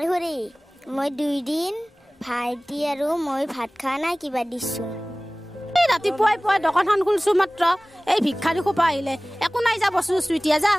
অই মই দুই দিন ভাইটি আৰু মই ভাত খোৱা নাই কিবা দিছোঁ। এই ৰাতিপুৱাই পুৱাই দোকানখন খুলিছোঁ মাত্ৰ। এই ভিক্ষাৰী খোপা আহিলে একো নাই যা বস্তু এতিয়া যা।